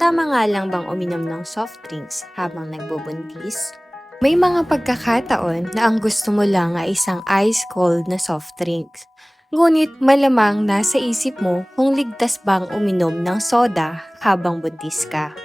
Tama nga lang bang uminom ng soft drinks habang nagbubuntis? May mga pagkakataon na ang gusto mo lang ay isang ice cold na soft drinks. Ngunit malamang nasa isip mo kung ligtas bang uminom ng soda habang buntis ka.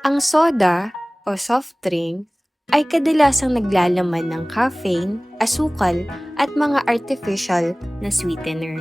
Ang soda o soft drink ay kadalasang naglalaman ng caffeine, asukal at mga artificial na sweetener.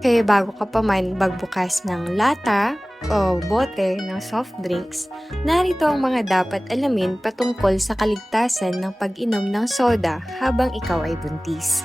Kaya bago ka pa man magbukas ng lata o bote ng soft drinks, narito ang mga dapat alamin patungkol sa kaligtasan ng pag-inom ng soda habang ikaw ay buntis.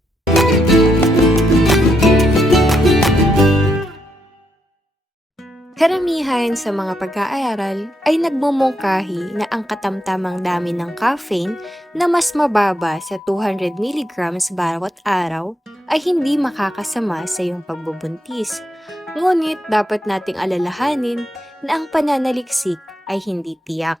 Karamihan sa mga pag-aaral ay nagmumungkahi na ang katamtamang dami ng caffeine na mas mababa sa 200 mg bawat araw ay hindi makakasama sa iyong pagbubuntis. Ngunit dapat nating alalahanin na ang pananaliksik ay hindi tiyak.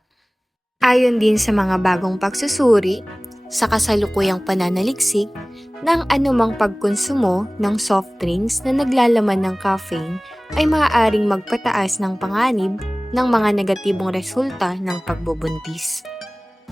Ayon din sa mga bagong pagsusuri, sa kasalukuyang pananaliksik ng anumang pagkonsumo ng soft drinks na naglalaman ng caffeine ay maaaring magpataas ng panganib ng mga negatibong resulta ng pagbubuntis.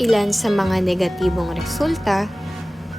Ilan sa mga negatibong resulta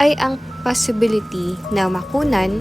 ay ang possibility na makunan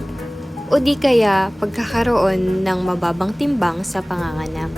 o di kaya pagkakaroon ng mababang timbang sa panganganak.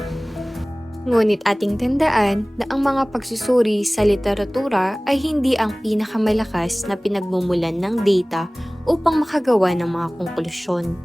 Ngunit ating tandaan na ang mga pagsusuri sa literatura ay hindi ang pinakamalakas na pinagmumulan ng data upang makagawa ng mga konklusyon.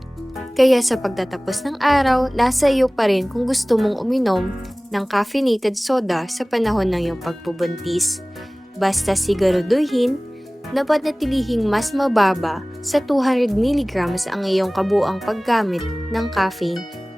Kaya sa pagtatapos ng araw, nasa iyo pa rin kung gusto mong uminom ng caffeinated soda sa panahon ng iyong pagbubuntis. Basta siguraduhin na panatilihing mas mababa sa 200 mg ang iyong kabuang paggamit ng caffeine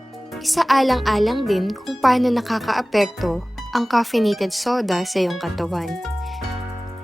Isaalang-alang din kung paano nakakaapekto ang caffeinated soda sa iyong katawan.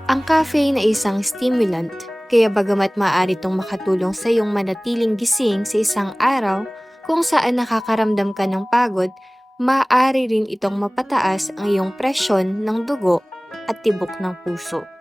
Ang caffeine ay isang stimulant, kaya bagamat maaari itong makatulong sa iyong manatiling gising sa isang araw, kung saan nakakaramdam ka ng pagod, maaari rin itong mapataas ang iyong presyon ng dugo at tibok ng puso.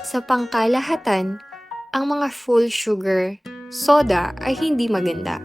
Sa pangkalahatan, ang mga full sugar soda ay hindi maganda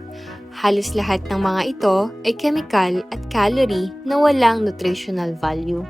Halos lahat ng mga ito ay chemical at calorie na walang nutritional value.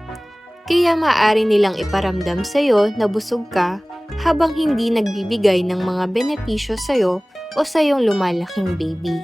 Kaya maaari nilang iparamdam sa iyo na busog ka habang hindi nagbibigay ng mga benepisyo sa iyo o sa iyong lumalaking baby.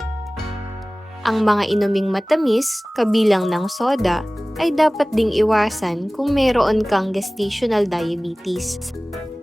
Ang mga inuming matamis, kabilang ng soda, ay dapat ding iwasan kung mayroon kang gestational diabetes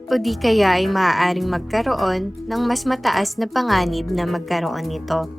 o di kaya ay maaaring magkaroon ng mas mataas na panganib na magkaroon nito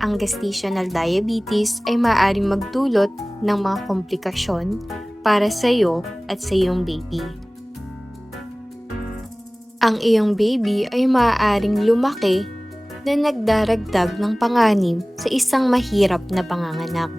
ang gestational diabetes ay maaaring magdulot ng mga komplikasyon para sa iyo at sa iyong baby. Ang iyong baby ay maaaring lumaki na nagdaragdag ng panganib sa isang mahirap na panganganak.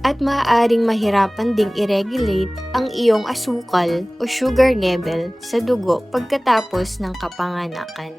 At maaaring mahirapan ding i-regulate ang iyong asukal o sugar level sa dugo pagkatapos ng kapanganakan.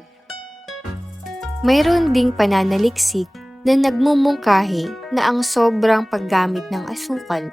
Mayroon ding pananaliksik na nagmumungkahi na ang sobrang paggamit ng asukal,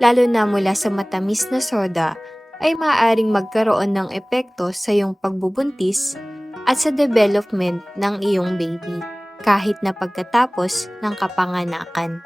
lalo na mula sa matamis na soda, ay maaaring magkaroon ng epekto sa iyong pagbubuntis at sa development ng iyong baby kahit na pagkatapos ng kapanganakan.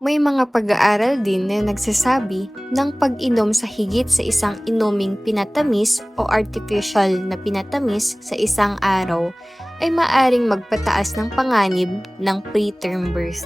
May mga pag-aaral din na nagsasabi ng pag-inom sa higit sa isang inuming pinatamis o artificial na pinatamis sa isang araw ay maaring magpataas ng panganib ng preterm birth.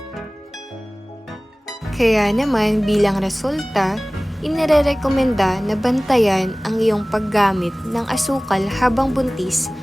Kaya naman bilang resulta, inirerekomenda na bantayan ang iyong paggamit ng asukal habang buntis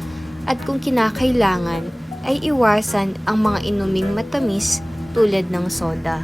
at kung kinakailangan ay iwasan ang mga inuming matamis tulad ng soda.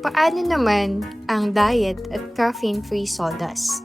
Paano naman ang diet at caffeine-free sodas?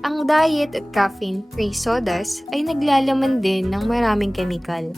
Ang diet at caffeine-free sodas ay naglalaman din ng maraming kemikal.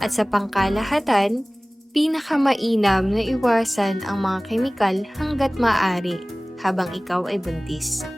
At sa pangkalahatan, pinakamainam na iwasan ang mga kemikal hanggat maaari habang ikaw ay buntis.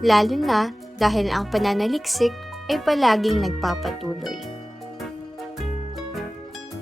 Lalo na dahil ang pananaliksik ay palaging nagpapatuloy.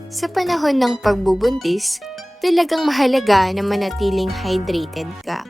Sa panahon ng pagbubuntis, talagang mahalaga na manatiling hydrated ka.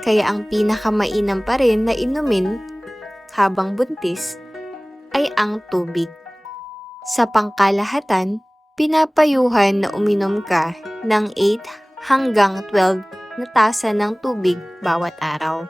Kaya ang pinakamainam pa rin na inumin habang buntis ay ang tubig. Sa pangkalahatan, pinapayuhan na uminom ka ng 8 hanggang 12 na tasa ng tubig bawat araw.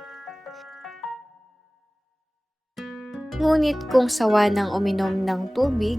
Ngunit kung sawa ng uminom ng tubig,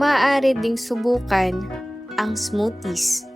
maaari ding subukan ang smoothies.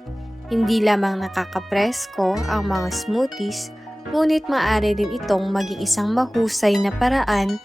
Hindi lamang nakakapresko ang mga smoothies, ngunit maaari din itong maging isang mahusay na paraan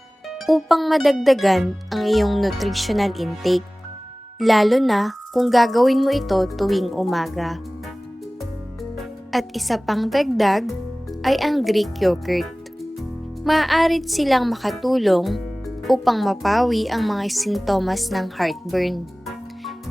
upang madagdagan ang iyong nutritional intake, lalo na kung gagawin mo ito tuwing umaga. At isa pang dagdag ay ang Greek yogurt. Maaari silang makatulong upang mapawi ang mga sintomas ng heartburn.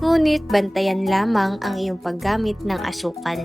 Ngunit bantayan lamang ang iyong paggamit ng asukal.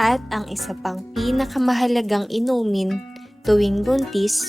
At ang isa pang pinakamahalagang inumin tuwing buntis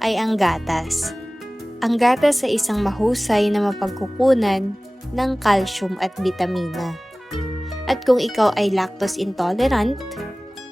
ay ang gatas. Ang gatas ay isang mahusay na mapagkukunan ng calcium at vitamina. At kung ikaw ay lactose intolerant,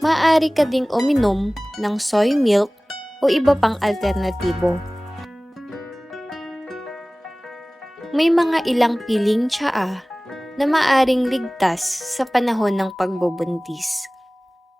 maaari ka ding uminom ng soy milk o iba pang alternatibo. May mga ilang piling tsaa na maaring ligtas sa panahon ng pagbubuntis.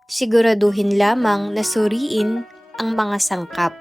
Siguraduhin lamang na suriin ang mga sangkap.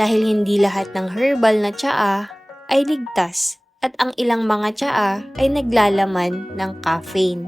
Dahil hindi lahat ng herbal na tsaa ay ligtas at ang ilang mga tsaa ay naglalaman ng caffeine.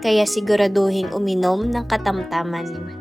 Kaya siguraduhin uminom ng katamtaman.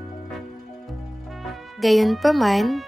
Gayunpaman,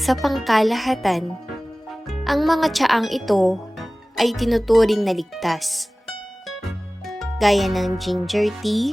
sa pangkalahatan, ang mga tsaang ito ay tinuturing na ligtas. Gaya ng ginger tea,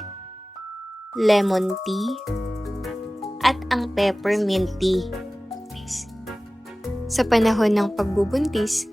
lemon tea, at ang peppermint tea. Sa panahon ng pagbubuntis,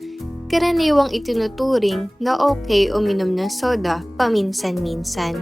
karaniwang itinuturing na okay uminom ng soda paminsan-minsan.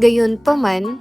Gayunpaman,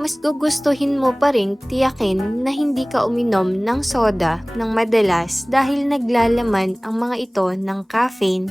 mas gugustuhin mo pa rin tiyakin na hindi ka uminom ng soda ng madalas dahil naglalaman ang mga ito ng caffeine,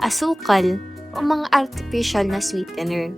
asukal, o mga artificial na sweetener.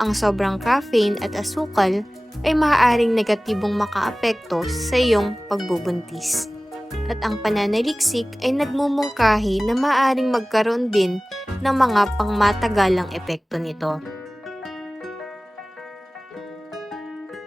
Ang sobrang caffeine at asukal ay maaaring negatibong makaapekto sa iyong pagbubuntis. At ang pananaliksik ay nagmumungkahi na maaaring magkaroon din ng mga pangmatagalang epekto nito.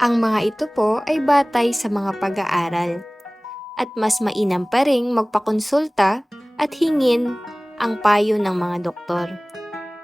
Ang mga ito po ay batay sa mga pag-aaral. At mas mainam pa ring magpakonsulta at hingin ang payo ng mga doktor.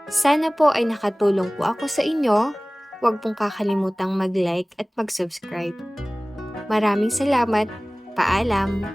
Sana po ay nakatulong po ako sa inyo. Huwag pong kakalimutang mag-like at mag-subscribe. Maraming salamat. Paalam.